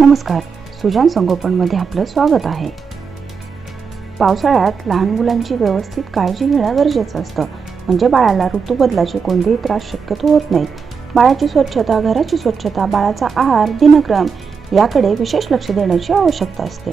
नमस्कार. सुजान संगोपनमध्ये आपलं स्वागत आहे. पावसाळ्यात लहान मुलांची व्यवस्थित काळजी घेणं गरजेचं असतं. म्हणजे बाळाला ऋतू बदलाचे कोणतेही त्रास शक्यतो होत नाहीत बाळाची स्वच्छता घराची स्वच्छता बाळाचा आहार दिनक्रम याकडे विशेष लक्ष देण्याची आवश्यकता असते.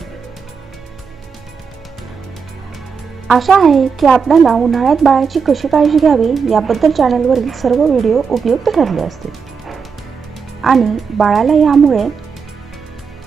आशा आहे की आपल्याला उन्हाळ्यात बाळाची कशी काळजी घ्यावी याबद्दल चॅनलवरील सर्व व्हिडिओ उपयुक्त ठरले असतील. आणि बाळाला यामुळे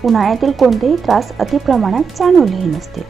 उन्हाळ्यातील कोणतेही त्रास अतिप्रमाणात जाणवलेही नसतील.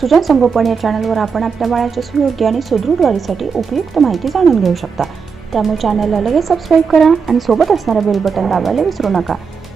सुजन संगोपन या चॅनलवर आपण आपल्या बाळाच्या सुयोग्य आणि सुदृढ वाढीसाठी उपयुक्त माहिती जाणून घेऊ शकता. त्यामुळे चॅनलला लगेच सबस्क्राईब करा आणि सोबत असणारं बेल बटन दाबायला विसरू नका.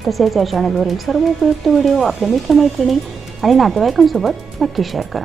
तसेच या चॅनलवरील सर्व उपयुक्त व्हिडिओ आपल्या मित्रमैत्रिणी आणि नातेवाईकांसोबत नक्की शेअर करा.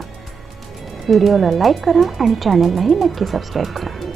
व्हिडिओला लाईक करा आणि चॅनललाही नक्की सबस्क्राईब करा.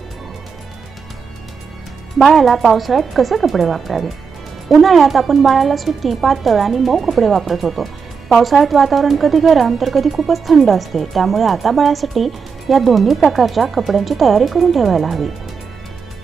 बाळाला पावसाळ्यात कसे कपडे वापरावे? उन्हाळ्यात आपण बाळाला सुती पातळ आणि मऊ कपडे वापरत होतो. पावसाळ्यात वातावरण कधी गरम तर कधी खूपच थंड असते. त्यामुळे आता बाळासाठी या दोन्ही प्रकारच्या कपड्यांची तयारी करून ठेवायला हवी.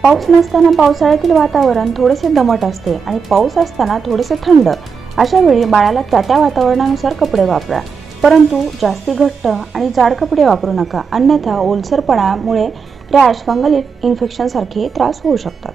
पाऊस नसताना पावसाळ्यातील वातावरण थोडेसे दमट असते आणि पाऊस असताना थोडेसे थंड. अशा वेळी बाळाला त्या त्या वातावरणानुसार कपडे वापरा. परंतु जास्ती घट्ट आणि जाड कपडे वापरू नका. अन्यथा ओलसरपणामुळे रॅश फंगल इन्फेक्शनसारखे त्रास होऊ शकतात.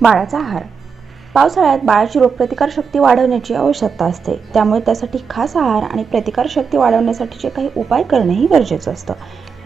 बाळाचा आहार. पावसाळ्यात बाळाची रोगप्रतिकार शक्ती वाढवण्याची आवश्यकता असते. त्यामुळे त्यासाठी खास आहार आणि प्रतिकार शक्ती वाढवण्यासाठीचे काही उपाय करणेही गरजेचं असतं.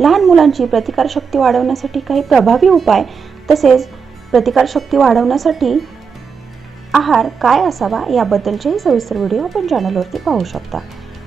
लहान मुलांची प्रतिकार शक्ती वाढवण्यासाठी काही प्रभावी उपाय तसेच प्रतिकार शक्ती वाढवण्यासाठी आहार काय असावा याबद्दलचेही सविस्तर व्हिडिओ आपण चॅनलवरती पाहू शकता.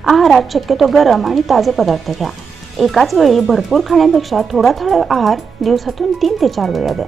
आहारात शक्यतो गरम आणि ताजे पदार्थ घ्या. एकाच वेळी भरपूर खाण्यापेक्षा थोडा थोडा आहार दिवसातून तीन ते चार वेळा द्या.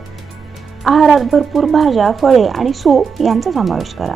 आहारात भरपूर भाज्या फळे आणि सूप यांचा समावेश करा.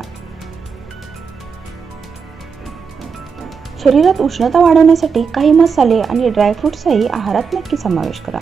शरीरात उष्णता वाढवण्यासाठी काही मसाले आणि ड्रायफ्रुट्सचाही आहारात नक्की समावेश करा.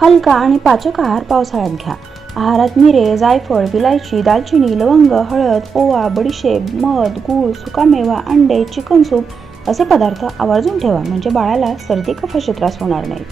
हलका आणि पाचक आहार पावसाळ्यात घ्या. आहारात मिरे जायफळ विलायची दालचिनी लवंग हळद ओवा बडीशेप मध गूळ सुकामेवा अंडे चिकन सूप असे पदार्थ आवर्जून ठेवा म्हणजे बाळाला सर्दी कफाचे त्रास होणार नाही.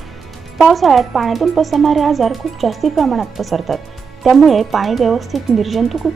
पावसाळ्यात पाण्यातून पसरणारे आजार खूप जास्ती प्रमाणात पसरतात. त्यामुळे पाणी व्यवस्थित निर्जंतुक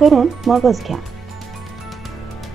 करून मगच घ्या.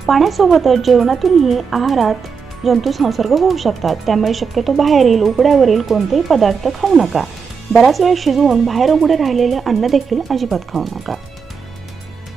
पाण्यासोबतच जेवणातूनही आहारात जंतू संसर्ग होऊ शकतात. त्यामुळे शक्यतो बाहेरील उघड्यावरील कोणतेही पदार्थ खाऊ नका. बराच वेळ शिजवून बाहेर उघडे राहिलेले अन्न देखील अजिबात खाऊ नका.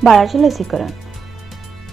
बाळाचे लसीकरण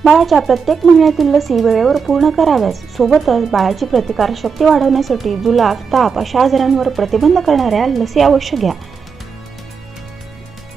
बाळाच्या प्रत्येक महिन्यातील लसी वेळेवर पूर्ण कराव्याच सोबतच बाळाची प्रतिकारशक्ती वाढवण्यासाठी जुलाब ताप अशा आजारांवर प्रतिबंध करणाऱ्या लसी अवश्य घ्या.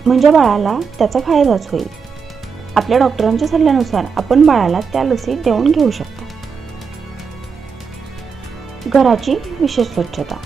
म्हणजे बाळाला त्याचा फायदाच होईल. आपल्या डॉक्टरांच्या सल्ल्यानुसार आपण बाळाला त्या लसी देऊन घेऊ शकता. घराची विशेष स्वच्छता.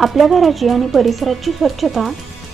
आपल्या घराची आणि परिसराची स्वच्छता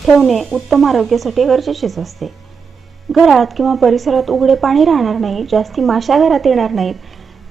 ठेवणे उत्तम आरोग्यासाठी गरजेचेच असते. घरात किंवा परिसरात उघडे पाणी राहणार नाही जास्ती माशा घरात येणार नाहीत.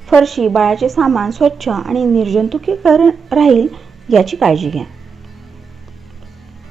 फरशी बाळाचे सामान स्वच्छ आणि निर्जंतुकीकरण राहील याची काळजी घ्या.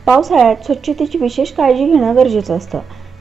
पावसाळ्यात स्वच्छतेची विशेष काळजी घेणं गरजेचं असतं.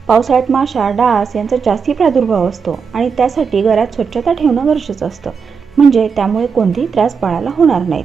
पावसाळ्यात माशा डास यांचा जास्ती प्रादुर्भाव असतो आणि त्यासाठी घरात स्वच्छता ठेवणं गरजेचं असतं. म्हणजे त्यामुळे कोणतेही त्रास बाळाला होणार नाहीत.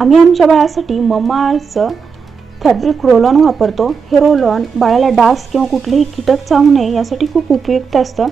आम्ही आमच्या बाळासाठी मम्माचं फॅब्रिक रोलॉन वापरतो. हे रोलॉन बाळाला डास किंवा कुठलेही कीटक चावू नये यासाठी खूप उपयुक्त असतं.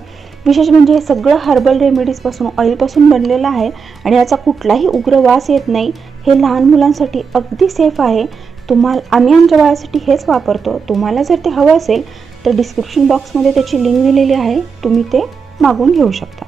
विशेष म्हणजे हे सगळं हर्बल रेमेडीजपासून ऑइलपासून बनलेलं आहे आणि याचा कुठलाही उग्र वास येत नाही. हे लहान मुलांसाठी अगदी सेफ आहे. तुम्हाला आम्ही आमच्या बाळासाठी हेच वापरतो. तुम्हाला जर ते हवं असेल तर डिस्क्रिप्शन बॉक्समध्ये त्याची लिंक दिलेली आहे. तुम्ही ते मागून घेऊ शकता.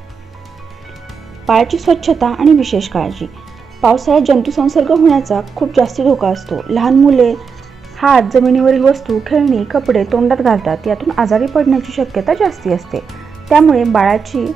बाळाची स्वच्छता आणि विशेष काळजी. पावसाळ्यात जंतुसंसर्ग होण्याचा खूप जास्त धोका असतो. लहान मुले हात जमिनीवरील वस्तू खेळणी कपडे तोंडात घालतात. यातून आजारी पडण्याची शक्यता जास्ती असते. त्यामुळे बाळाची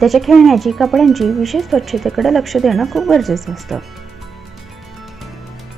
त्याच्या खेळण्याची कपड्यांची विशेष स्वच्छतेकडे लक्ष देणं खूप गरजेचं असतं.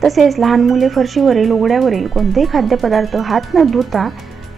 तसेच लहान मुले फरशीवरील उघड्यावरील कोणतेही खाद्यपदार्थ हात न धुता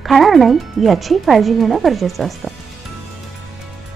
खाणार नाही याची काळजी घेणं गरजेचं असतं.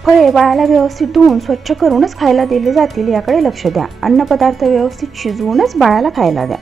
फळे बाळाला व्यवस्थित धुवून स्वच्छ करूनच खायला दिले जातील याकडे लक्ष द्या. अन्नपदार्थ व्यवस्थित शिजवूनच बाळाला खायला द्या.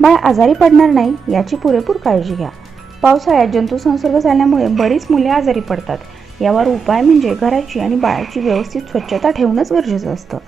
बाळ आजारी पडणार नाही याची पुरेपूर काळजी घ्या. पावसाळ्यात जंतुसंसर्ग झाल्यामुळे बरीच मुले आजारी पडतात. यावर उपाय म्हणजे घराची आणि बाळाची व्यवस्थित स्वच्छता ठेवणंच गरजेचं असतं.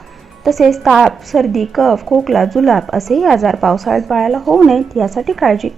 तसेच ताप सर्दी कफ खोकला जुलाब असेही आजार पावसाळ्यात बाळाला होऊ नयेत यासाठी काळजी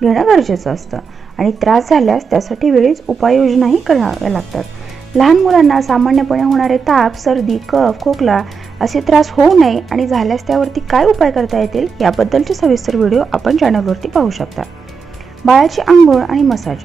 घेणं गरजेचं असतं. आणि त्रास झाल्यास त्यासाठी वेळीच उपाययोजनाही कराव्या लागतात. लहान मुलांना सामान्यपणे होणारे ताप सर्दी कफ खोकला असे त्रास होऊ नये आणि झाल्यास त्यावरती काय उपाय करता येतील याबद्दलचे सविस्तर व्हिडिओ आपण चॅनलवरती पाहू शकता. बाळाची आंघोळ आणि मसाज.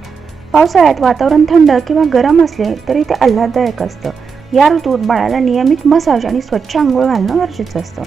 पावसाळ्यात वातावरण थंड किंवा गरम असले तरी ते आल्हाददायक असतं. या ऋतूत बाळाला नियमित मसाज आणि स्वच्छ आंघोळ घालणं गरजेचं असतं.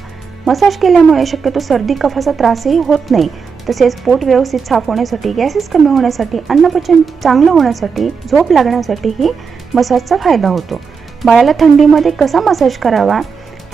मसाज केल्यामुळे शक्यतो सर्दी कफाचा त्रासही होत नाही. तसेच पोट व्यवस्थित साफ होण्यासाठी गॅसेस कमी होण्यासाठी अन्नपचन चांगलं होण्यासाठी झोप लागण्यासाठीही मसाजचा फायदा होतो. बाळाला थंडीमध्ये कसा मसाज करावा?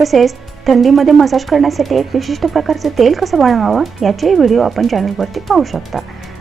तसेच थंडीमध्ये मसाज करण्यासाठी एक विशिष्ट प्रकारचं तेल कसं बनवावं? याचेही व्हिडिओ आपण चॅनलवरती पाहू शकता.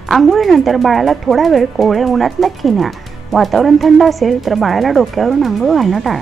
आंघोळीनंतर बाळाला थोडा वेळ कोवळ्या उन्हात नक्की न्या. वातावरण थंड असेल तर बाळाला डोक्यावरून आंघोळ घालणं टाळा.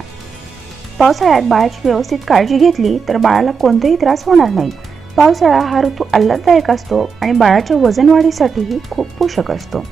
पावसाळ्यात बाळाची व्यवस्थित काळजी घेतली तर बाळाला कोणताही त्रास होणार नाही. पावसाळा हा ऋतू आल्हाददायक असतो आणि बाळाच्या वजनवाढीसाठीही खूप पोषक असतो.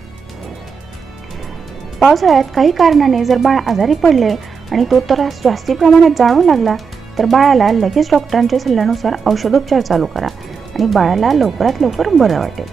पावसाळ्यात काही कारणाने जर बाळ आजारी पडले आणि तो त्रास जास्ती प्रमाणात जाणू लागला तर बाळाला लगेच डॉक्टरांच्या सल्ल्यानुसार औषधोपचार चालू करा आणि बाळाला लवकरात लवकर बरं वाटेल.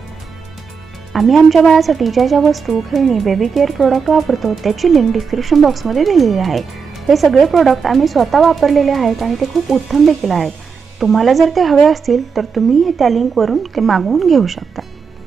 आम्ही आमच्या बाळासाठी ज्या ज्या वस्तू खेळणी बेबी केअर प्रोडक्ट वापरतो त्याची लिंक डिस्क्रिप्शन बॉक्समध्ये दिलेली आहे. हे सगळे प्रोडक्ट आम्ही स्वतः वापरलेले आहेत आणि ते खूप उत्तम देखील आहेत. तुम्हाला जर ते हवे असतील तर तुम्ही त्या लिंकवरून ते मागवून घेऊ शकता.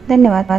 धन्यवाद.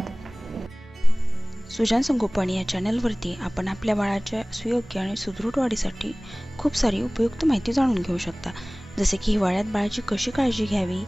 सुजान संगोपन या चॅनलवरती आपण आपल्या बाळाच्या सुयोग्य आणि सुदृढ वाढीसाठी खूप सारी उपयुक्त माहिती जाणून घेऊ शकता. जसे की हिवाळ्यात बाळाची कशी काळजी घ्यावी?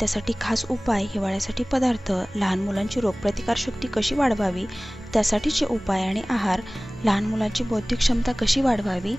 त्यासाठी खास उपाय हिवाळ्यासाठी पदार्थ लहान मुलांची रोगप्रतिकारशक्ती कशी वाढवावी? त्यासाठीचे उपाय आणि आहार लहान मुलांची बौद्धिक क्षमता कशी वाढवावी?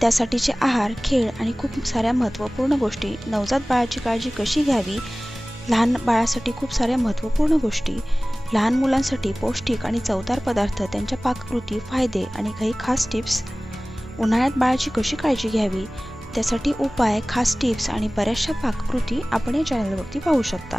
त्यासाठीचे आहार खेळ आणि खूप साऱ्या महत्त्वपूर्ण गोष्टी. नवजात बाळाची काळजी कशी घ्यावी? लहान बाळासाठी खूप साऱ्या महत्त्वपूर्ण गोष्टी. लहान मुलांसाठी पौष्टिक आणि चवदार पदार्थ त्यांच्या पाककृती फायदे आणि काही खास टिप्स. उन्हाळ्यात बाळाची कशी काळजी घ्यावी? त्यासाठी उपाय खास टिप्स आणि बऱ्याचशा पाककृती आपण या चॅनलवरती पाहू शकता.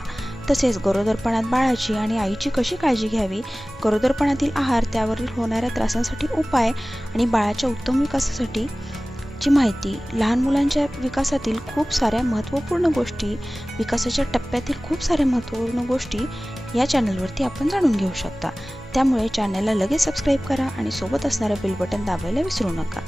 तसेच गरोदरपणात बाळाची आणि आईची कशी काळजी घ्यावी? गरोदरपणातील आहार त्यावरील होणाऱ्या त्रासांसाठी उपाय आणि बाळाच्या उत्तम विकासासाठी ची माहिती लहान मुलांच्या विकासातील खूप साऱ्या महत्त्वपूर्ण गोष्टी विकासाच्या टप्प्यातील खूप साऱ्या महत्त्वपूर्ण गोष्टी या चॅनलवरती आपण जाणून घेऊ शकता. त्यामुळे चॅनलला लगेच सबस्क्राईब करा आणि सोबत असणारं बेल बटन दाबायला विसरू नका.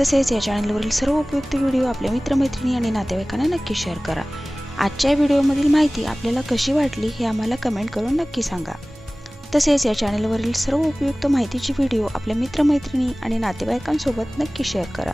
तसेच या चॅनलवरील सर्व उपयुक्त व्हिडिओ आपल्या मित्रमैत्रिणी आणि नातेवाईकांना नक्की शेअर करा. आजच्या व्हिडिओमधील माहिती आपल्याला कशी वाटली हे आम्हाला कमेंट करून नक्की सांगा. तसेच या चॅनलवरील सर्व उपयुक्त माहितीची व्हिडिओ आपल्या मित्रमैत्रिणी आणि नातेवाईकांसोबत नक्की शेअर करा.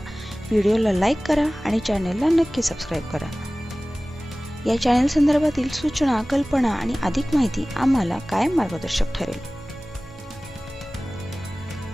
व्हिडिओला लाईक करा आणि चॅनलला नक्की सबस्क्राईब करा. या चॅनल संदर्भातील सूचना कल्पना आणि अधिक माहिती आम्हाला कायम मार्गदर्शक ठरेल.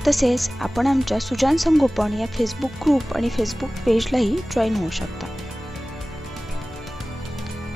तसेच आपण आमच्या सुजान संगोपन या फेसबुक ग्रुप आणि फेसबुक पेजलाही जॉईन होऊ शकता.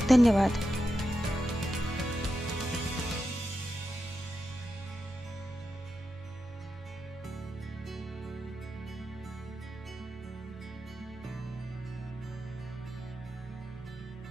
धन्यवाद.